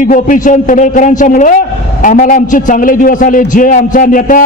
की गोपीचंद पडळकरांच्यामुळं आम्हाला आमचे चांगले दिवस आले. जे आमचा नेता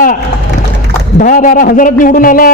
दहा बारा हजारात निवडून आला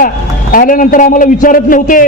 आल्यानंतर आम्हाला विचारत नव्हते.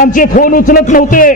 आमचे फोन उचलत नव्हते.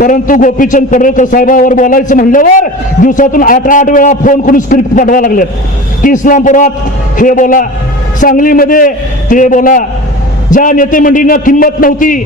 परंतु गोपीचंद पडळकर साहेबावर बोलायचं म्हणल्यावर दिवसातून आठ आठ वेळा फोन करून स्क्रिप्ट पाठवा लागलेत. की इस्लामपुरात हे बोला सांगलीमध्ये ते बोला. ज्या नेते मंडळींना किंमत नव्हती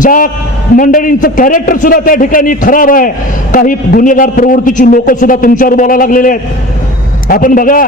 ज्या मंडळींचं कॅरेक्टर सुद्धा त्या ठिकाणी खराब आहे. काही गुन्हेगार प्रवृत्तीची लोक सुद्धा तुमच्यावर बोलायला लागलेले आहेत. आपण बघा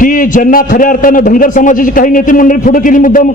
की ज्यांना खऱ्या अर्थानं धनगर समाजाची काही नेते मंडळी पुढे केली मुद्दाम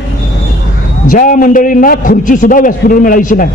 ज्या मंडळींना खुर्ची सुद्धा व्यासपीठावर मिळायची नाही.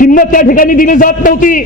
किंमत त्या ठिकाणी दिली जात नव्हती.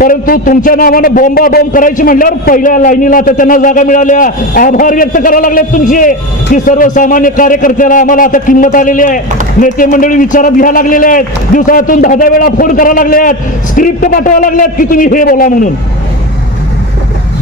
परंतु तुमच्या नावानं बॉम्बा बॉम्ब करायची म्हटल्यावर पहिल्या लाईनीला आता त्यांना जागा मिळाल्या. आभार व्यक्त करायला लागले तुमचे. की सर्वसामान्य कार्यकर्त्याला आम्हाला आता किंमत आलेली आहे. नेते मंडळी विचारात घ्या लागलेले आहेत. दिवसातून दहा दहा वेळा फोन करावं लागले आहेत. स्क्रिप्ट पाठवा लागल्यात की तुम्ही हे बोला म्हणून.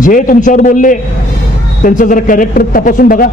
जे तुमच्यावर बोलले त्यांचं जरा कॅरेक्टर तपासून बघा.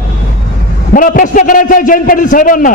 मला प्रश्न करायचा आहे जयंत पाटील साहेबांना.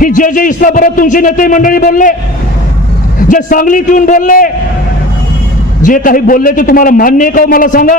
की जे जे इस्लामपुरात तुमचे नेते मंडळी बोलले जे सांगलीत येऊन बोलले जे काही बोलले ते तुम्हाला मान्य आहे का हो मला सांगा?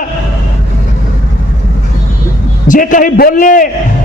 जे काही बोलले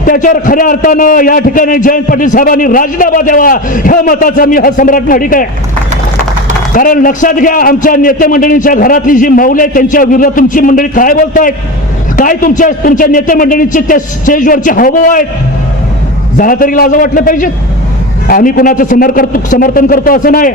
त्याच्यावर खऱ्या अर्थानं या ठिकाणी जयंत पाटील साहेबांनी राजीनामा द्यावा ह्या मताचा मी हा सम्राट नाडिक आहे. कारण लक्षात घ्या आमच्या नेते मंडळींच्या घरातली जी मौल आहे त्यांच्या विरोधात तुमची मंडळी काय बोलतायत? काय तुमच्या तुमच्या नेते मंडळींचे त्या स्टेजवरचे हावभाव आहेत? जरा तरी लाज वाटलं पाहिजेत. आम्ही कुणाचं समर करतो समर्थन करतो असं नाही.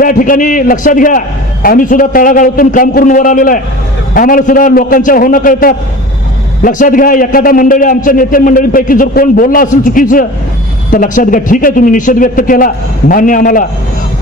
या ठिकाणी लक्षात घ्या आम्ही सुद्धा तळागाळातून काम करून वर आलेलो आहे. आम्हाला सुद्धा लोकांच्या होणं कळतात. लक्षात घ्या एखादा मंडळी आमच्या नेते मंडळींपैकी जर कोण बोलला असेल चुकीचं तर लक्षात घ्या ठीक आहे तुम्ही निषेध व्यक्त केला मान्य आम्हाला.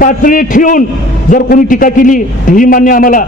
पातळी ठेवून जर कोणी टीका केली ही मान्य आम्हाला.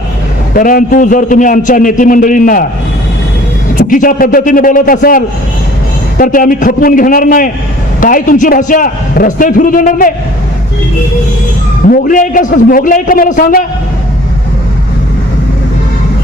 परंतु जर तुम्ही आमच्या नेते मंडळींना चुकीच्या पद्धतीने बोलत असाल तर ते आम्ही खपवून घेणार नाही. काय तुमची भाषा रस्ते फिरू देणार नाही. मोगली आहे का? मोगली आहे का? मला सांगा.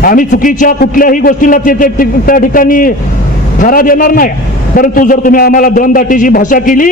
आम्ही चुकीच्या कुठल्याही गोष्टीला ते त्या ठिकाणी घरा देणार नाही. परंतु जर तुम्ही आम्हाला दमदाटीची भाषा केली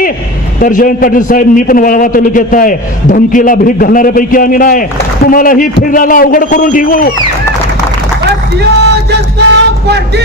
तर जयंत पाटील साहेब मी पण वळवा तालुक्यात आहे. धमकीला भीक घालणाऱ्यापैकी आम्ही नाही. तुम्हाला ही फिरायला अवघड करून ठेवू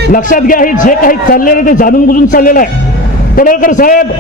लक्षात घ्या हे जे काही चाललेलं ते जाणून बुजून चाललेलं आहे. पडळकर साहेब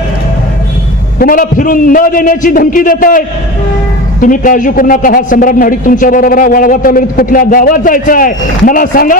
तुम्हाला फिरून न देण्याची धमकी देत आहेत तुम्ही काळजी करू नका हा सम्राट नाडिक तुमच्या बरोबर आहे. वळवा तालुक्यात कुठल्या गावात जायचं आहे? मला सांगा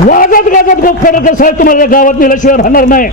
वाजत गाजत गो पडळकर साहेब तुम्हाला गावात नेल्याशिवाय राहणार नाही.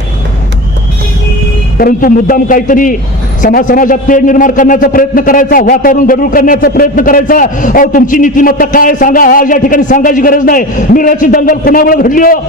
परंतु मुद्दाम काहीतरी समाज समाजात ते निर्माण करण्याचा प्रयत्न करायचा वातावरण गडूळ करण्याचा प्रयत्न करायचा. अहो तुमची नीतिमत्ता काय सांगा आज या ठिकाणी सांगायची गरज नाही. मिराची दंगल कुणामुळे घडली हो?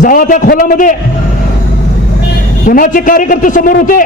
जावा त्या खोलामध्ये. कुणाचे कार्यकर्ते समोर होते?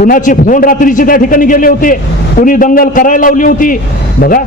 कुणाचे फोन रात्रीचे त्या ठिकाणी गेले होते. कुणी दंगल करायला लावली होती. बघा.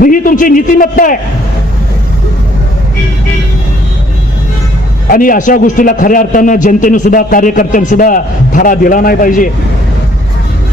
ही तुमची नीतिमत्ता आहे. आणि अशा गोष्टीला खऱ्या अर्थानं जनतेने सुद्धा कार्यकर्त्यांनी सुद्धा थारा दिला नाही पाहिजे.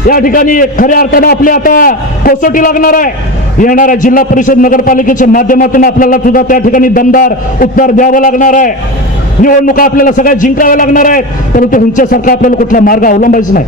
या ठिकाणी खऱ्या अर्थानं आपली आता कसोटी लागणार आहे. येणाऱ्या जिल्हा परिषद नगरपालिकेच्या माध्यमातून आपल्याला सुद्धा त्या ठिकाणी दमदार उत्तर द्यावं लागणार आहे. निवडणुका आपल्याला सगळ्या जिंकाव्या लागणार आहेत. परंतु ह्यांच्यासारखा आपल्याला कुठला मार्ग अवलंबायचा नाही.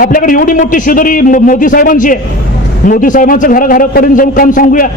आपल्याकडे एवढी मोठी शिदोरी मोदी साहेबांची आहे. मोदी साहेबांचं घराघरापर्यंत जाऊन काम सांगूया.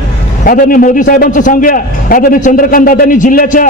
आदरणीय मोदी साहेबांचं सांगूया. आदरणीय चंद्रकांत दादांनी जिल्ह्याच्या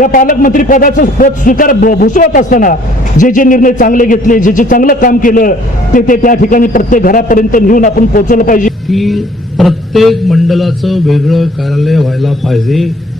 या पालकमंत्री पदाचं पद स्वीकार भुसवत असताना जे जे निर्णय चांगले घेतले जे जे चांगलं काम केलं ते ते त्या ठिकाणी प्रत्येक घरापर्यंत नेऊन आपण पोहोचवलं पाहिजे. की प्रत्येक मंडळाचं वेगळं कार्यालय व्हायला पाहिजे.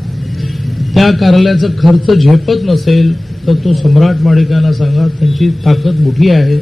त्या कार्यालयाचा खर्च झेपत नसेल तर तो सम्राट माडिकांना सांगा त्यांची ताकद मोठी आहे.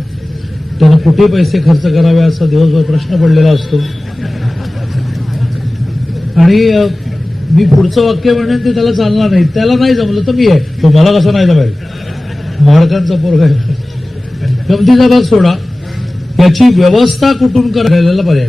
त्यांना कुठे पैसे खर्च करावे असा दिवसभर प्रश्न पडलेला असतो. आणि मी पुढचं वाक्य म्हणेन ते त्याला चालणार नाही. त्याला नाही जमलं तर मी आहे. तो मला कसं नाही जमेल? माडकांचा पोरगा गमतीचा भाग सोडा. त्याची व्यवस्था कुठून करायला पर्याय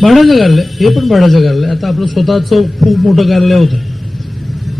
भाड्याचं कार्यालय हे पण भाड्याचं कार्यालय. आता आपलं स्वतःचं खूप मोठं कार्यालय होतं.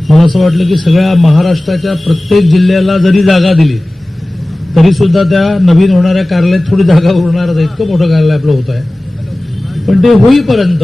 मला असं वाटलं की सगळ्या महाराष्ट्राच्या प्रत्येक जिल्ह्याला जरी जागा दिली तरी सुद्धा त्या नवीन होणाऱ्या कार्यालयात थोडी जागा उरणार आहे. इतकं मोठं कार्यालय आपलं होत आहे पण ते होईपर्यंत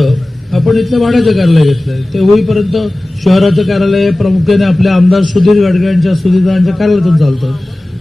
आपण इथलं भाड्याचं कार्यालय घेतलंय ते होईपर्यंत शहराचं कार्यालय प्रामुख्याने आपल्या आमदार सुधीर गडकऱ्यांच्या सुधीरदारांच्या कार्यालयातून चालतं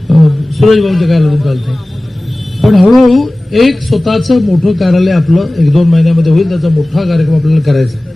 अं, सुरेश भाऊच्या कार्यालयातून चालतं पण हळूहळू एक स्वतःचं मोठं कार्यालय आपलं एक दोन महिन्यामध्ये होईल त्याचा मोठा कार्यक्रम आपल्याला करायचा आहे.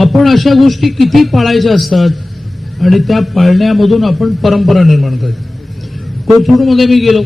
आपण अशा गोष्टी किती पाळायच्या असतात? आणि त्या पाळण्यामधून आपण परंपरा निर्माण करतो. कोथरूडमध्ये मी गेलो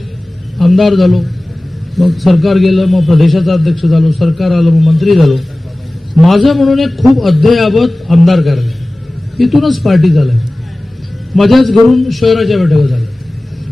आमदार झालो मग सरकार गेलं मग प्रदेशाचा अध्यक्ष झालो सरकार आलं मग मंत्री झालो. माझं म्हणून एक खूप अद्ययावत आमदार कार्यालय. इथूनच पार्टी झालं. माझ्याच घरून शहराच्या बैठका झाल्या.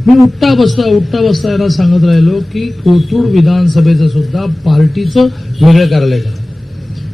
मी उठता बसता उठता बसता यांना सांगत राहिलो की कोथरूड विधानसभेचं सुद्धा पार्टीचं वेगळं कार्यालय करा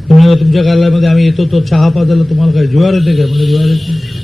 म्हणाले, तुमच्या कार्यालयामध्ये आम्ही येतो तो चहा पाजायला तुम्हाला काय जुवार येते काय? म्हणजे जुवार येते.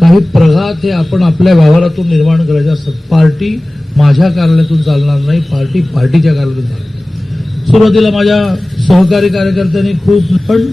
काही प्रघात हे आपण आपल्या व्यवहारातून निर्माण करायचे असतात. पार्टी माझ्या कार्यालयातून चालणार नाही पार्टी पार्टीच्या कार्यालयातून चालणार सुरुवातीला माझ्या सहकारी कार्यकर्त्यांनी खूप पण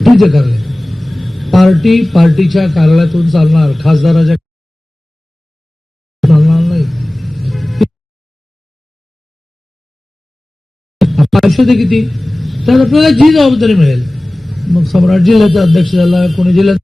पार्टीचे कार्यालय पार्टी पार्टीच्या कार्यालयातून चालणार खासदाराच्या चालणार. नाही ते किती? तर आपल्याला जी जबाबदारी मिळेल. मग सम्राट जिल्ह्याचा अध्यक्ष झाला कोणी जिल्ह्यात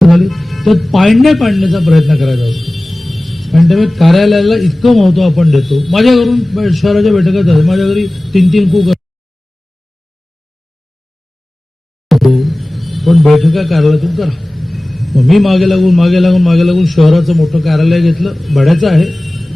झाली तर पाडणे पाडण्याचा प्रयत्न करायचा असतो. आणि त्यामुळे कार्यालयाला इतकं महत्त्व आपण देतो. माझ्या घरून शहराच्या बैठका झाल्या माझ्या घरी तीन तीन कुक पण बैठका कार्यालयातून करा. मग मी मागे लागून मागे लागून मागे लागून शहराचं मोठं कार्यालय घेतलं. भाड्याचं आहे.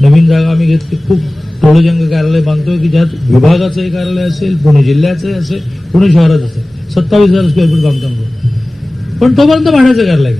नवीन जागा आम्ही घेतली. खूप टोळजंग कार्यालय बांधतोय की ज्यात विभागाचंही कार्यालय असेल पुणे जिल्ह्याचंही असेल पुणे शहरात असेल. सत्तावीस हजार स्क्वेअर फीट बांधकाम करू. पण तोपर्यंत भाड्याचं कार्यालय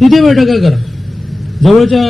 तिथे बैठका करा. जवळच्या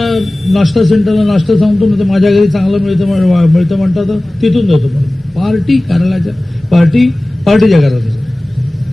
नाश्ता सेंटरला नाश्ता सांगतो म्हणजे तर माझ्या घरी चांगलं मिळतं मिळतं म्हणतात तर तिथून जातो पण. पार्टी कार्यालयाच्या पार्टी पार्टीच्या कार्यालयाचं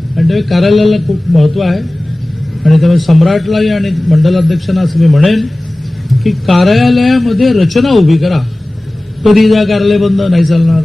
आणि त्यामुळे कार्यालयाला खूप महत्त्व आहे. आणि त्यामुळे सम्राटलाही आणि मंडलाध्यक्षांना असं मी म्हणेन की कार्यालयामध्ये रचना उभी करा. कधी जा कार्यालय बंद नाही चालणार?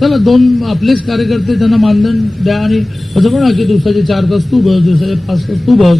चला दोन आपलेच कार्यकर्ते त्यांना मानधन द्या आणि असं म्हणा की दिवसाचे चार तास तू बस दिवसाचे पाच तास तू बस.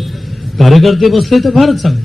कार्यकर्ते बसले तर फारच चांगलं.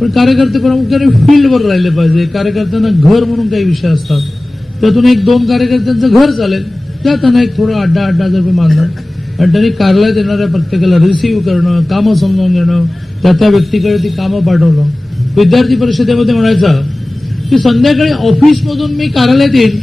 पण कार्यकर्ते प्रामुख्याने फील्डवर राहिले पाहिजे. कार्यकर्त्यांना घर म्हणून काही विषय असतात. त्यातून एक दोन कार्यकर्त्यांचं घर चालेल. त्या त्यांना एक थोडं अड्डा अड्डा हजार रुपये मानधन आणि त्यांनी कार्यालयात येणाऱ्या प्रत्येकाला रिसिव्ह करणं कामं समजावून घेणं त्या त्या व्यक्तीकडे ती कामं पाठवणं. विद्यार्थी परिषदेमध्ये म्हणायचं की संध्याकाळी ऑफिसमधून मी कार्यालयात येईन.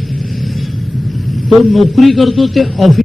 तो नोकरी करतो ते ऑफिस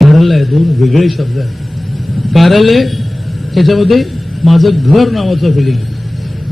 कार्यालय दोन वेगळे शब्द आहेत. कार्यालय त्याच्यामध्ये माझं घर नावाचं फिलिंग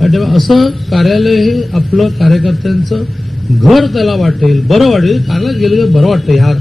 आणि तेव्हा असं कार्यालय हे आपलं कार्यकर्त्यांचं घर त्याला वाटेल बरं वाटेल. कार्यालयात गेलं बरं वाटतं यार.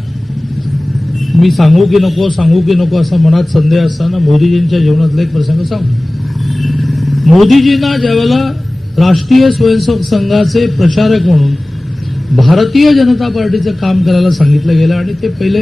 मी सांगू की नको सांगू की नको असा मनात संदेह असताना मोदीजींच्या जीवनातला एक प्रसंग सांगतो. मोदीजींना ज्यावेळेला राष्ट्रीय स्वयंसेवक संघाचे प्रचारक म्हणून भारतीय जनता पार्टीचं काम करायला सांगितलं गेलं आणि ते पहिले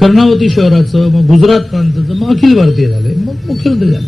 कर्णावती शहराचं मग गुजरात प्रांताचं मग अखिल भारतीय झाले मग मुख्यमंत्री झाले.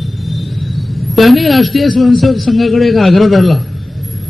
त्यांनी राष्ट्रीय स्वयंसेवक संघाकडे एक आग्रह धरला.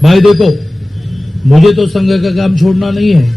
भाई देखो मुझे तो संघ का काम छोड़ना नहीं है.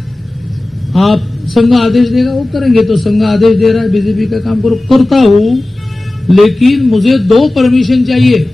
आप संघ आदेश देगा वो करेंगे. तो संघ आदेश दे रहा है बीजेपी का काम करो करता हूं लेकिन मुझे दो परमिशन चाहिए.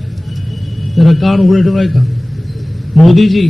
जरा कान उघडे ठेवाय का मोदीजी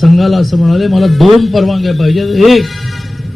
संघाला असं म्हणाले मला दोन परवानग्या पाहिजे एक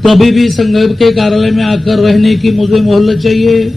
कभी भी संघ के कार्यालय में आकर रहने की मुझे मोहल्लत चाहिए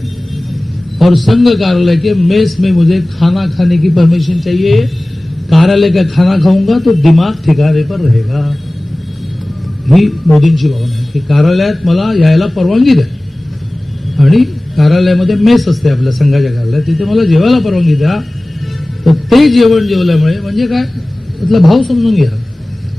और संघ कार्यालय के मेस में मुझे खाना खाने की परमिशन चाहिए। कार्यालय का खाना खाऊंगा तो दिमाग ठिकाने पर रहेगा. ही मोदींची भावना आहे की कार्यालयात मला यायला परवानगी द्या. आणि कार्यालयामध्ये मेस असते आपल्या संघाच्या कार्यालयात. तिथे मला जेवायला परवानगी द्या. तर ते जेवण जेवल्यामुळे म्हणजे काय? त्यातला भाव समजून घ्या.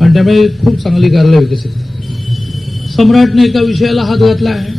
आणि त्यामुळे खूप चांगली कार्यालय विकसित सम्राटने एका विषयाला हात घातला आहे.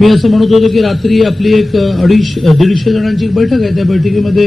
मी असं म्हणत होतो की रात्री आपली एक अडीचशे दीडशे जणांची बैठक आहे. त्या बैठकीमध्ये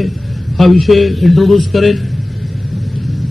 हा विषय इंट्रोड्यूस करेन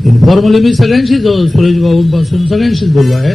इन्फॉर्मली मी सगळ्यांशीच सुरेश भाऊंपासून सगळ्यांशीच बोललो आहे.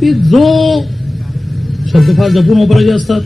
की जो शब्द फार जपून वापरायचे असतात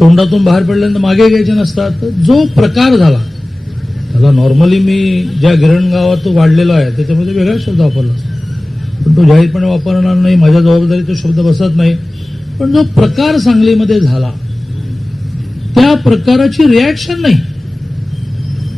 तोंडातून बाहेर पडल्यानंतर मागे घ्यायचे नसतात जो प्रकार झाला त्याला नॉर्मली मी ज्या गिरण गावात तो वाढलेला आहे त्याच्यामध्ये वेगळा शब्द वापरला. पण तो जाहीरपणे वापरणार नाही माझ्या जबाबदारी तो शब्द बसत नाही. पण जो प्रकार सांगलीमध्ये झाला त्या प्रकाराची रिॲक्शन नाही.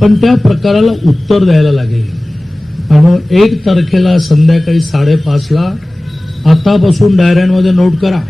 पण त्या प्रकाराला उत्तर द्यायला लागेल. आणि एक तारखेला संध्याकाळी साडेपाचला आतापासून डायऱ्यांमध्ये नोट करा.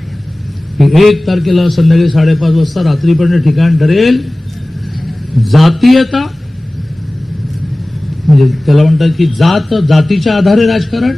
की एक तारखेला संध्याकाळी साडेपाच वाजता रात्रीपर्यंत ठिकाण ठरेल. जातीयता म्हणजे त्याला म्हणतात की जात जातीच्या आधारे राजकारण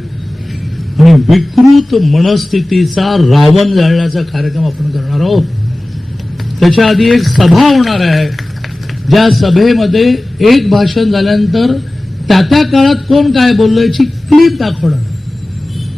आणि विकृत मनस्थितीचा रावण जाळण्याचा कार्यक्रम आपण करणार आहोत. त्याच्या आधी एक सभा होणार आहे. ज्या सभेमध्ये एक भाषण झाल्यानंतर त्या त्या काळात कोण काय बोललं याची क्लिप दाखवणार.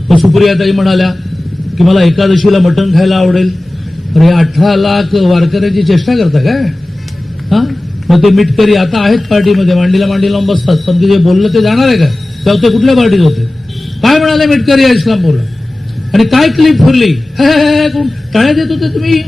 मग सुप्रियाताई म्हणाल्या की मला एकादशीला मटण खायला आवडेल. अरे अठरा लाख वारकऱ्यांची चेष्टा करता काय? मग ते मिटकरी आता आहेत पार्टीमध्ये. मांडीला मांडी लावून बसतात. पण ते जे बोललं ते जाणार आहे का? तेव्हा ते कुठल्या पार्टीत होते? काय म्हणाले मिटकरी या इस्लामपूरला? आणि काय क्लिप फुरली? हे, टाळ्या देत होते तुम्ही?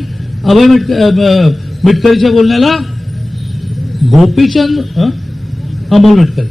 अभय मिटक मिटकरीच्या बोलण्याला? गोपीचंद अमोल मिटकरी.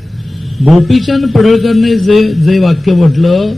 गोपीचंद पडळकरने जे जे वाक्य म्हटलं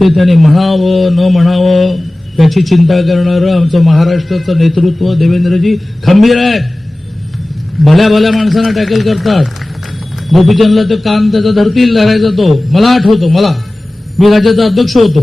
ते त्याने म्हणावं न म्हणावं त्याची चिंता करणारं आमचं महाराष्ट्राचं नेतृत्व देवेंद्रजी खंबीर आहेत. भल्या भल्या माणसांना टॅकल करतात. गोपीचंदला तो कान त्याचा धरतील धरायचा तो. मला आठवतो मला. मी राज्याचा अध्यक्ष होतो.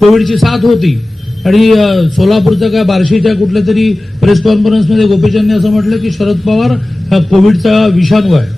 कोविडची साथ होती. आणि सोलापूरचा काय बार्शीच्या कुठल्या तरी प्रेस कॉन्फरन्समध्ये गोपीचंदने असं म्हटलं की शरद पवार हा कोविडचा विषाणू आहे.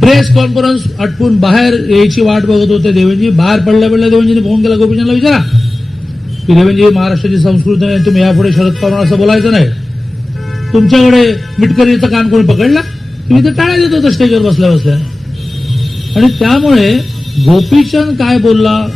प्रेस कॉन्फरन्स आटपून बाहेर यायची वाट बघत होते देवेंजी बाहेर पडल्या पडल्या देवेंजीने फोन केला. गोपीचंदला विचारा. की देवेंजी महाराष्ट्राची संस्कृती आहे तुम्ही यापुढे शरद पवार असं बोलायचं नाही. तुमच्याकडे मिटकरीचा कान कोणी पकडला? तुम्ही तर टाळ्या देत होता स्टेजवर बसल्या बसल्या. आणि त्यामुळे गोपीचंद काय बोलला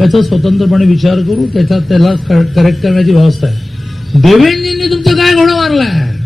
याचा स्वतंत्रपणे विचार करू त्याचा त्याला करेक्ट करण्याची व्यवस्था आहे. देवेंजींनी तुमचं काय घोडा मारलाय?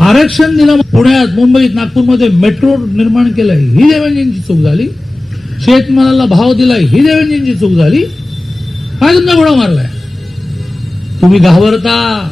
आरक्षण दिलं पुण्यात मुंबईत नागपूरमध्ये मेट्रो निर्माण केलंय ही देवेंजींची चूक झाली. शेतमालाला भाव दिलाय ही देवेंजींची चूक झाली. काय तुमचा घोडा मारलाय? तुम्ही घाबरता.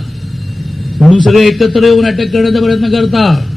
म्हणून सगळे एकत्र येऊन अटॅक करण्याचा प्रयत्न करता.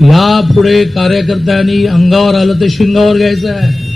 या पुढे कार्यकर्त्यांनी अंगावर आलं ते शिंगावर घ्यायचं आहे.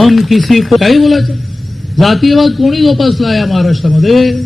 हम किसी को काही बोलायचं. जातीयवाद कोणी जोपासला या महाराष्ट्रामध्ये?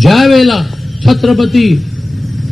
ज्या वेळेला छत्रपती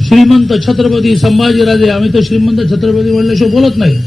श्रीमंत छत्रपती संभाजीराजे आम्ही तर श्रीमंत छत्रपती म्हणल्याशिवाय बोलत नाही.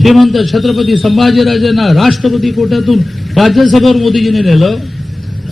श्रीमंत छत्रपती संभाजीराजेंना राष्ट्रपती कोट्यातून राज्यसभेवर मोदीजीने नेलं.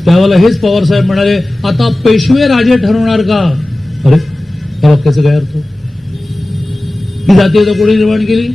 त्यावेळेला हेच पवार साहेब म्हणाले आता पेशवे राजे ठरवणार का? अरे या वाक्याचा काय अर्थ? ही जातीयता कोणी निर्माण केली?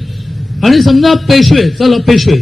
आणि समजा पेशवे चला पेशवे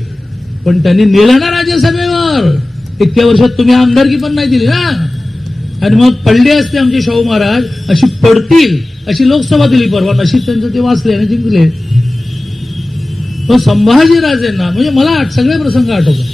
पण त्यांनी नेलं ना राज्यसभेवर इतक्या वर्षात तुम्ही आमदारकी पण नाही दिली ना. आणि मग पडले असते आमचे शाहू महाराज अशी पडतील अशी लोकसभा दिली परवा नशीब त्यांचं ते वाचले आणि जिंकले. पण संभाजीराजेंना म्हणजे मला सगळे प्रसंग आठवतात.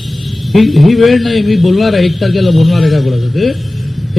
ही ही वेळ नाही मी बोलणार आहे एक तारखेला बोलणार आहे का कोणाचं ते?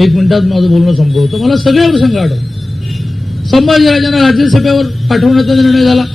एक मिनिटात माझं बोलणं संपवतं मला सगळे प्रसंग आठवतात संभाजीराजांना राज्यसभेवर पाठवण्याचा निर्णय झाला.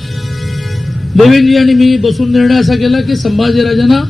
देवेंजी आणि मी बसून निर्णय असा केला की संभाजीराजांना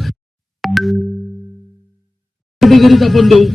कॅटेगरीत आपण देऊ.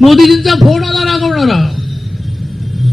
मोदीजींचा फोन आला रागवणारा.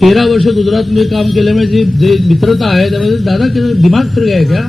तेरा वर्ष गुजरात मी काम केल्यामुळे जी जे मित्रता आहे त्यामध्ये दादा दिमाग फिर आहे का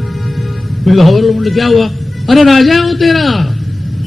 मी घाबरलो म्हटलं क्या हुआ? अरे राजा हो तेरा.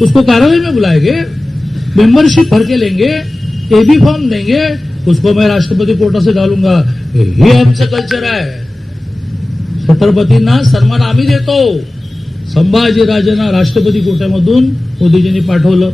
उसको कार्रवाई में बुलाएंगे मेंबरशिप भर के लेंगे एबी फॉर्म देंगे उसको मैं राष्ट्रपति कोटा से डालूंगा। हे आमचं कल्चर आहे छत्रपतींना सन्मान आम्ही देतो। संभाजीराजांना राष्ट्रपती कोट्यामधून मोदीजींनी पाठवलं।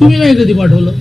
तुम्ही नाही कधी पाठवलं?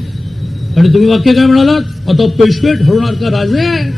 आणि तुम्ही वाक्य काय म्हणालात? आता पेशवे ठरवणार का राजे?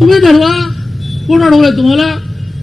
तुम्ही ठरवा. कोण अडवलंय तुम्हाला?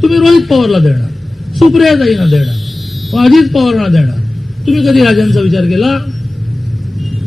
तुम्ही रोहित पवारला देणार. सुप्रियाताईंना देणार. अजित पवारांना देणार. तुम्ही कधी राजांचा विचार केला?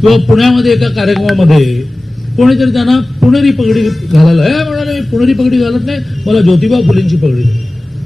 किंवा पुण्यामध्ये एका कार्यक्रमामध्ये कोणीतरी त्यांना पुणेरी पगडी घालायला हे म्हणाले मी पुणेरी पगडी घालत नाही मला ज्योतिबा फुलेंची पगडी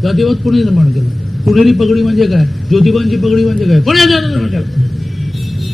जातीवाद कोणी निर्माण केलं? पुणेरी पगडी म्हणजे काय? ज्योतिबांची पगडी म्हणजे काय? कोणी निर्माण केलं?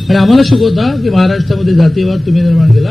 आणि आम्हाला शिकवता की महाराष्ट्रामध्ये जातीवाद तुम्ही निर्माण केला?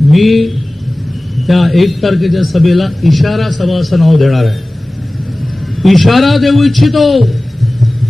मी त्या एक तारखेच्या सभेला इशारा सभा असं नाव देणार आहे. इशारा देऊ इच्छितो.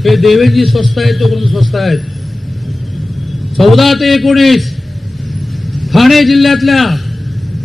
हे देवेंजी स्वस्त आहेत तोपर्यंत स्वस्त आहेत. चौदा ते एकोणीस ठाणे जिल्ह्यातल्या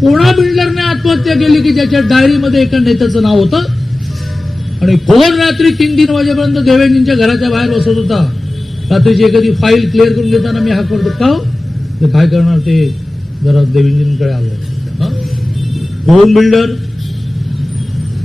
कोणा बिल्डरने आत्महत्या केली की ज्याच्या डायरीमध्ये एका नेत्याचं नाव होतं. आणि कोण रात्री तीन तीन वाजेपर्यंत देवेंजींच्या घराच्या बाहेर बसत होता. रात्रीची एखादी फाईल क्लिअर करून घेताना मी हा करतो का ते काय करणार ते? जरा देवेंजींकडे आलं. कोण बिल्डर?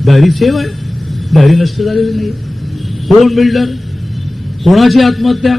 डायरी सेव आहे. डायरी नष्ट झालेली नाही कोण बिल्डर? कोणाची आत्महत्या?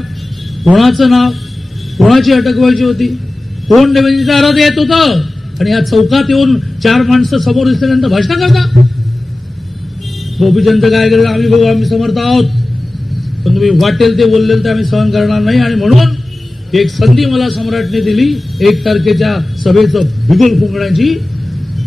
कोणाचं नाव? कोणाची अटक व्हायची होती? कोण देवेंजीचा आराध येत होतं? आणि या चौकात येऊन चार माणसं समोर दिसल्यानंतर भाषण करता? गोपीचंद काय केलं आम्ही बघू आम्ही समर्थ आहोत. पण तुम्ही वाटेल ते बोललेलं ते आम्ही सहन करणार नाही. आणि म्हणून एक संधी मला सम्राटने दिली. एक तारखेच्या सभेचं बिगुल फुंकण्याची.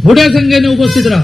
मोठ्या संख्येने उपस्थित राहा.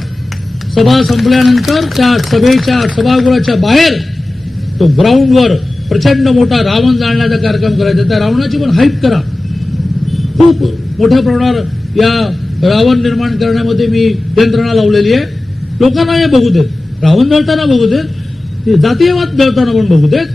सभा संपल्यानंतर त्या सभेच्या सभागृहाच्या बाहेर तो ग्राउंडवर प्रचंड मोठा रावण जाळण्याचा कार्यक्रम करायचा. त्या रावणाची पण हाईप करा. खूप मोठ्या प्रमाणावर या रावण निर्माण करण्यामध्ये मी यंत्रणा लावलेली आहे. लोकांना हे बघू देत. रावण जळताना बघू देत. जातीयवाद जळताना पण बघू देत.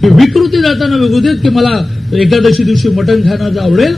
की विकृती जाताना बघू देत की मला एकादशी दिवशी मटण खाण्याचं आवडेल.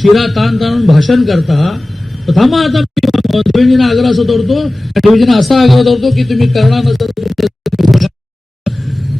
शिरा ताण ताणून भाषण करता. थांबा आता मी. आग्रह असं धरतो आणि असा आग्रह धरतो की तुम्ही करणार नसेल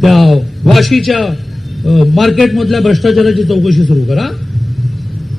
त्या वाशीच्या मार्केटमधल्या भ्रष्टाचाराची चौकशी सुरू करा.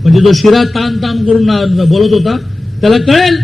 म्हणजे जो शिरा ताण ताण करून बोलत होता त्याला कळेल.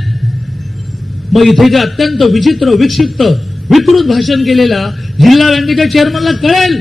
मग इथे जे अत्यंत विचित्र विक्षिप्त विकृत भाषण केलेल्या जिल्हा बँकेच्या चेअरमनला कळेल.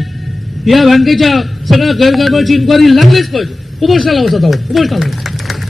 या बँकेच्या सगळ्या गैरकारभाराची इन्क्वायरी लागलीच पाहिजे. उपोषणाला बसत आहोत उपोषणाला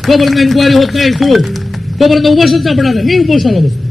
तोपर्यंत इन्क्वायरी होत नाही सुरू. तोपर्यंत उपोषण सापडणार नाही मी उपोषणाला बसतो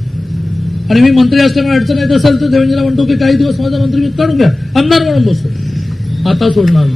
आणि मी मंत्री असल्यामुळे अडचण येत असेल तर देवेंद्रला म्हणतो की काही दिवस माझा मंत्री मी काढून घ्या. आमदार म्हणून बसतो. आता सोडणार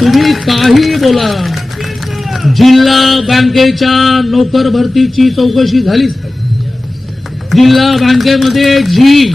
तुम्ही काही बोला. जिल्हा बँकेच्या नोकर भरतीची चौकशी झालीच जिल्हा बँकेमध्ये जी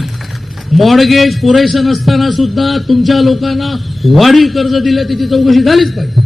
मॉडगेज पुरेसं नसताना सुद्धा तुमच्या लोकांना वाढीव कर्ज दिलं त्याची चौकशी झालीच पाहिजे.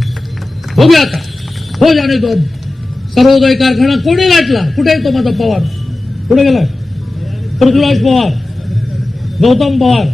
बघूया आता. हो जाणे तो सर्वोदय कारखाना कोणी लाटला कुठे येतो माझा पवार? कुठे गेलाय? पृथ्वीराज पवार गौतम पवार.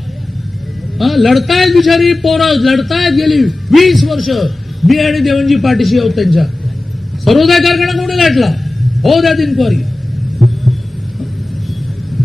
हा, लढतायत बिचारी पोरं लढतायत गेली वीस वर्ष. मी आणि देवनजी पाठीशी आहोत त्यांच्या. सर्वोदय कारखाना कोणी लाटला हो द्यात इन्क्वायरी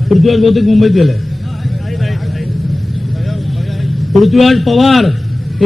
पृथ्वीराज बहुतेक मुंबईत गेलाय पृथ्वीराज पवार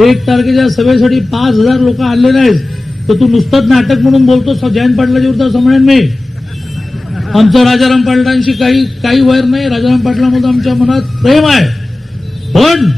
एक तारखेच्या सभेसाठी पाच हजार लोक आणले नाहीत तर तू नुसतंच नाटक म्हणून बोलतोस जयंत पाटलाच्या विरुद्ध असं म्हणेन मी. आमचं राजाराम पाटलांशी काही काही वैर नाही. राजाराम पाटलामध्ये आमच्या मनात प्रेम आहे. पण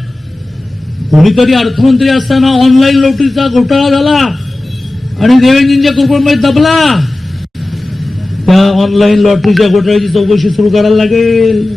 कोणीतरी अर्थमंत्री असताना ऑनलाईन लोटरीचा घोटाळा झाला आणि देवेंद्रजींच्या कृपेमध्ये दबला. त्या ऑनलाईन लॉटरीच्या घोटाळ्याची चौकशी सुरू करायला लागेल.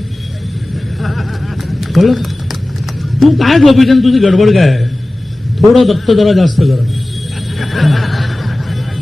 तू काय गोपीचंद तुझी गडबड काय आहे? थोडं दत्त जरा जास्त करा.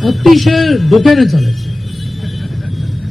अतिशय डोक्याने चालायचं.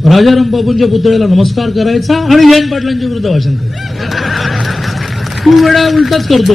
राजाराम बाबूंच्या पुतळ्याला नमस्कार करायचा आणि जयंत पाटलांच्या विरुद्ध भाषण करायचं. तू वेळा उलटाच करतो.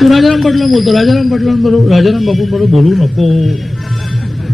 तू राजाराम पाटला बोलतो. राजाराम पाटलांबरोबर राजाराम बापूंबरोबर बोलू नको.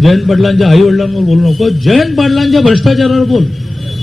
जयंत पाटलांच्या आई वडिलांवर बोलू नको. जयंत पाटलांच्या भ्रष्टाचारावर बोल.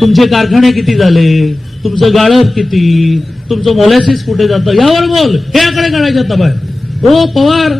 तुमचे कारखाने किती झाले? तुमचं गाळप किती? तुमचं मोलॅसिस कुठे जातं? यावर बोल. हे आकडे काढायचे आता बाहेर. ओ पवार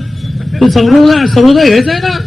तू सर्वोदय सर्वोदय घ्यायचं आहे ना?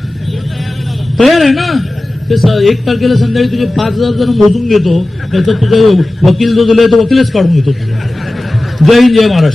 तयार आहे ना? ते एक तारखेला संध्याकाळी तुझे पाच हजार जण मोजून घेतो त्याचं तुझं वकील जो दिलाय तो वकीलच काढून घेतो तुझा जय हिंद जय महाराष्ट्र.